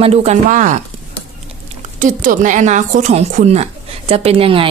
มาดูกันว่า จุดจบในอนาคตของคุณน่ะจะเป็นยังไง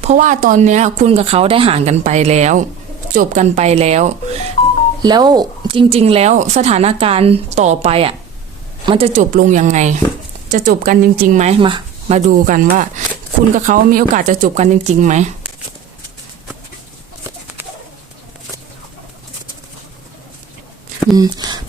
เพราะว่าตอนเนี้ยคุณกับเขาได้ห่างกันไปแล้ว จบกันไปแล้ว แล้วจริง ๆ แล้วสถานการณ์ต่อไปอะมันจะจบลงยังไง จะจบกันจริงๆไหมมา มาดูกันว่า คุณกับเขามีโอกาสจะจบกันจริงๆไหม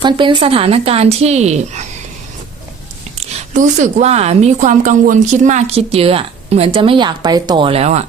มันเป็นสถานการณ์ที่ รู้สึกว่ามีความกังวลคิดมากคิดเยอะ เหมือนจะไม่อยากไปต่อแล้วอะ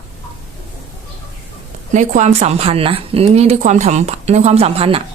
ในความสัมพันธ์นะนี่ในความทำในความสัมพันธ์อะ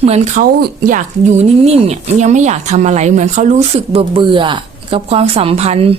เหมือนเขาอยากอยู่นิ่งๆอะยังไม่อยากทำอะไร เหมือนเขารู้สึกเบื่อเบื่อๆกับความสัมพันธ์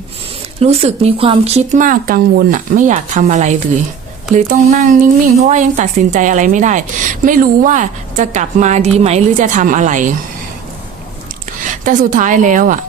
รู้สึกมีความคิดมากกังวลอะไม่อยากทำอะไรเลยเลยต้องนั่งนิ่งๆ เพราะว่ายังตัดสินใจอะไรไม่ได้ ไม่รู้ว่าจะกลับมาดีไหมหรือจะทำอะไร แต่สุดท้ายแล้วอะ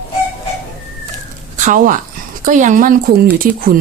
เขาอะ ก็ยังมั่นคงอยู่ที่คุณ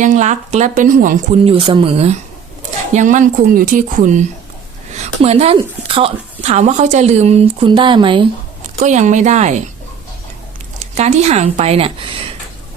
ยังรักและเป็นห่วงคุณอยู่เสมอ ยังมั่นคงอยู่ที่คุณ เหมือนท่าเขาถามว่าเขาจะลืมคุณได้ไหม ก็ยังไม่ได้ การที่ห่างไปเนี่ย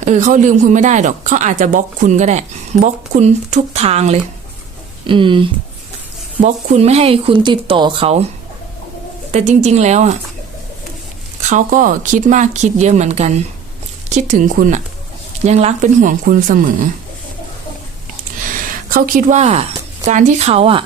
เออเขาลืมคุณไม่ได้หรอกเขาอาจจะบล็อกคุณก็ได้บล็อกคุณทุกทางเลย อืมบล็อกคุณไม่ให้คุณติดต่อเขา แต่จริง ๆ แล้วอะ เขาก็คิดมากคิดเยอะเหมือนกัน คิดถึงคุณอะยังรักเป็นห่วงคุณเสมอ เขาคิดว่าการที่เขาอะ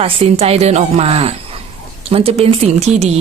ตัดสินใจเดินออกมา มันจะเป็นสิ่งที่ดี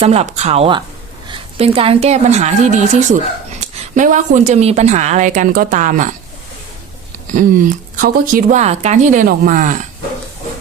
สำหรับเขาอะเป็นการแก้ปัญหาที่ดีที่สุด ไม่ว่าคุณจะมีปัญหาอะไรกันก็ตามอะอืมเขาก็คิดว่าการที่เดินออกมา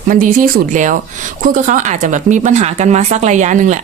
มันดีที่สุดแล้ว คุณกับเขาอาจจะแบบมีปัญหากันมาสักระยะหนึ่งแหละ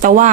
แต่ว่า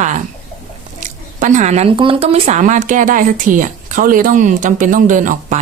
ปัญหานั้นมันก็ไม่สามารถแก้ได้สักทีอะเขาเลยต้องจำเป็นต้องเดินออกไป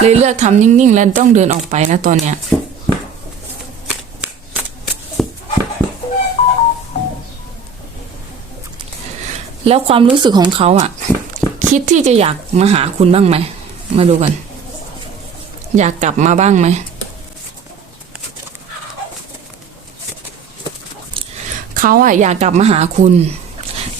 เลยเลือกทำนิ่งๆ แล้วต้องเดินออกไปนะตอนเนี้ยแล้วความรู้สึกของเขาอะ คิดที่จะอยากมาหาคุณบ้างไหม มาดูกัน อยากกลับมาบ้างไหม เขาอะอยากกลับมาหาคุณ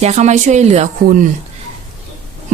อยากเข้ามาช่วยเหลือคุณ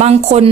บางคน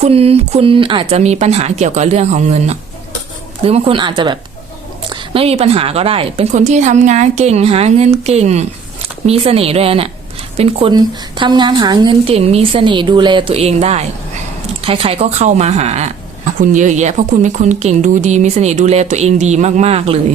คุณคุณอาจจะมีปัญหาเกี่ยวกับเรื่องของเงินเนาะหรือบางคนอาจจะแบบ ไม่มีปัญหาก็ได้ เป็นคนที่ทำงานเก่งหาเงินเก่ง มีเสน่ห์ด้วยเนี่ย เป็นคนทำงานหาเงินเก่ง มีเสน่ห์ดูแลตัวเองได้ ใครๆก็เข้ามาหา คุณเยอะแยะเพราะคุณเป็นคนเก่งดูดี มีเสน่ห์ดูแลตัวเองดีมากๆเลย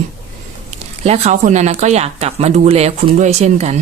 และเขาคนนั้นก็อยากกลับมาดูแลคุณด้วยเช่นกัน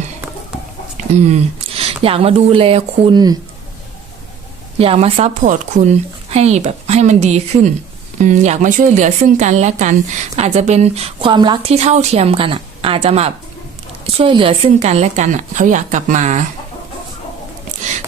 อืม อยากมาดูแลคุณ อยากมาซัพพอร์ตคุณให้แบบให้มันดีขึ้น อืม อยากมาช่วยเหลือซึ่งกันและกัน อาจจะเป็นความรักที่เท่าเทียมกันอะ อาจจะมาช่วยเหลือซึ่งกันและกันอะ เขาอยากกลับมา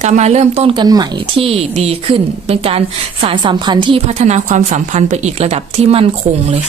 กลับมาเริ่มต้นกันใหม่ที่ดีขึ้น เป็นการสารสัมพันธ์ที่พัฒนาความสัมพันธ์ไปอีกระดับที่มั่นคงเลย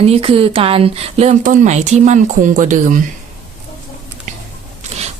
อันนี้คือการเริ่มต้นใหม่ที่มั่นคงกว่าเดิม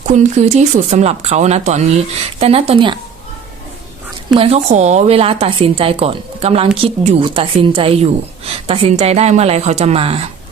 คุณคือที่สุดสำหรับเขานะตอนนี้ แต่ณตอนเนี้ยเหมือนเขาขอเวลาตัดสินใจก่อนกำลังคิดอยู่ตัดสินใจอยู่ ตัดสินใจได้เมื่อไหร่เขาจะมา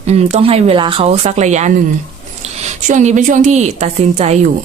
อืม ต้องให้เวลาเขาสักระยะหนึ่ง ช่วงนี้เป็นช่วงที่ตัดสินใจอยู่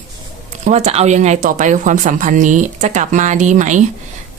ว่าจะเอายังไงต่อไปกับความสัมพันธ์นี้ จะกลับมาดีไหม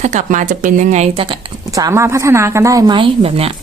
ถ้ากลับมาจะเป็นยังไงจะสามารถพัฒนากันได้ไหมแบบเนี้ย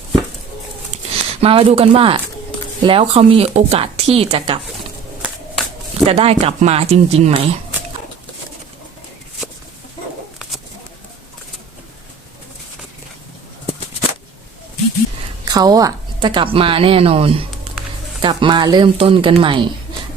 มามาดูกันว่า แล้วเขามีโอกาสที่จะกลับ จะได้กลับมาจริงๆไหมเขาอะจะกลับมาแน่นอน กลับมาเริ่มต้นกันใหม่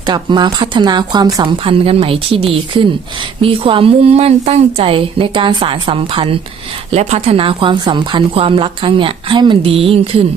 กลับมาพัฒนาความสัมพันธ์กันใหม่ที่ดีขึ้น มีความมุ่งมั่นตั้งใจในการสารสัมพันธ์ และพัฒนาความสัมพันธ์ความรักครั้งเนี้ยให้มันดียิ่งขึ้น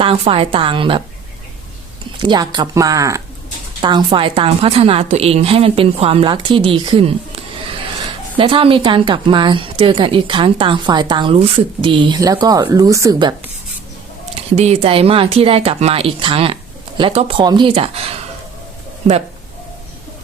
ต่างฝ่ายต่างแบบ อยากกลับมา ต่างฝ่ายต่างพัฒนาตัวเองให้มันเป็นความรักที่ดีขึ้น และถ้ามีการกลับมาเจอกันอีกครั้งต่างฝ่ายต่างรู้สึกดี แล้วก็รู้สึกแบบดีใจมากที่ได้กลับมาอีกครั้งอะ และก็พร้อมที่จะแบบ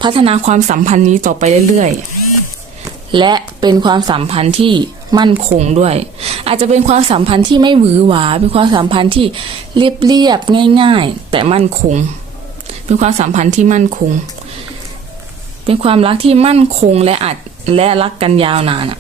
พัฒนาความสัมพันธ์นี้ต่อไปเรื่อยๆ และเป็นความสัมพันธ์ที่มั่นคงด้วย อาจจะเป็นความสัมพันธ์ที่ไม่หวือหวา เป็นความสัมพันธ์ที่เรียบๆง่าย ๆ แต่มั่นคง เป็นความสัมพันธ์ที่มั่นคง เป็นความรักที่มั่นคงและอาจและรักกันยาวนานอะ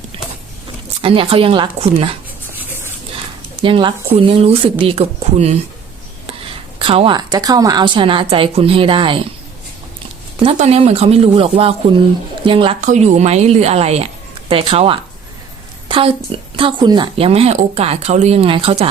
อันเนี้ยเขายังรักคุณนะ ยังรักคุณยังรู้สึกดีกับคุณ เขาอะ จะเข้ามาเอาชนะใจคุณให้ได้ณตอนนี้เหมือนเขาไม่รู้หรอกว่าคุณยังรักเขาอยู่ไหมหรืออะไรอะ แต่เขาอะ ถ้าถ้าคุณอะยังไม่ให้โอกาสเขาหรือยังไงเขาจะ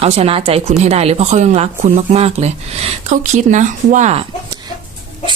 เอาชนะใจคุณให้ได้เลยเพราะเขายังรักคุณมากๆเลย เขาคิดนะว่า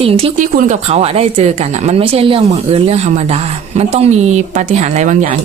สิ่งที่ที่คุณกับเขาอะได้เจอกันอะมันไม่ใช่เรื่องบังเอิญเรื่องธรรมดา มันต้องมีปาฏิหาริย์อะไรบางอย่าง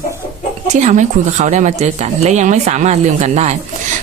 ที่ทำให้คุณกับเขาได้มาเจอกัน และยังไม่สามารถลืมกันได้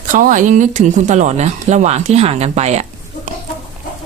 เขาอะยังนึกถึงคุณตลอดเลยระหว่างที่ห่างกันไปอะ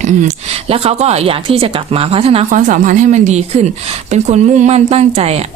อืม แล้วเขาก็อยากที่จะกลับมาพัฒนาความสัมพันธ์ให้มันดีขึ้น เป็นคนมุ่งมั่นตั้งใจอะ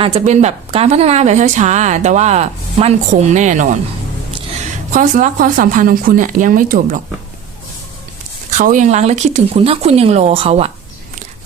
อาจจะเป็นแบบการพัฒนาแบบช้าๆ แต่ว่ามั่นคงแน่นอน ความรักความสัมพันธ์ของคุณเนี่ยยังไม่จบหรอก เขายังรักและคิดถึงคุณถ้าคุณยังรอเขาอะ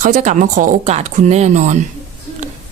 เขาจะกลับมาขอโอกาสคุณแน่นอน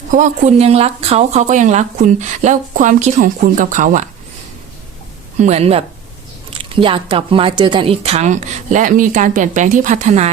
เพราะว่าคุณยังรักเขาเขาก็ยังรักคุณ แล้วความคิดของคุณกับเขาอะ เหมือนแบบอยากกลับมาเจอกันอีกครั้ง และมีการเปลี่ยนแปลงที่พัฒนา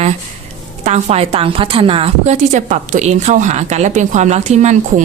ต่างฝ่ายต่างพัฒนาเพื่อที่จะปรับตัวเองเข้าหากัน และเป็นความรักที่มั่นคง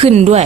ขึ้นด้วย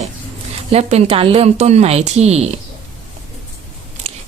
และเป็นการเริ่มต้นใหม่ที่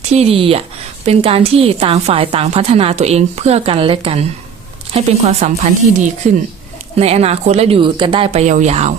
ที่ดีอะเป็นการที่ต่างฝ่ายต่างพัฒนาตัวเองเพื่อกันและกัน ให้เป็นความสัมพันธ์ที่ดีขึ้น ในอนาคตและอยู่กันได้ไปยาว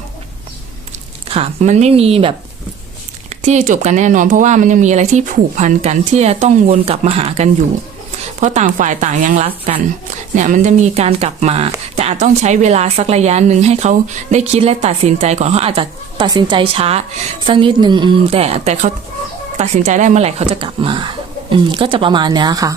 ๆ ค่ะ มันไม่มีแบบที่จะจบกันแน่นอน เพราะว่ามันยังมีอะไรที่ผูกพันกันที่จะต้องวนกลับมาหากันอยู่ เพราะต่างฝ่ายต่างยังรักกัน เนี่ยมันจะมีการกลับมา แต่อาจต้องใช้เวลาสักระยะหนึ่งให้เขาได้คิดและตัดสินใจก่อนเขาอาจจะตัดสินใจช้าสักนิดหนึ่งแต่แต่เขาตัดสินใจได้เมื่อไหร่เขาจะกลับมา อืมก็จะประมาณเนี้ยค่ะ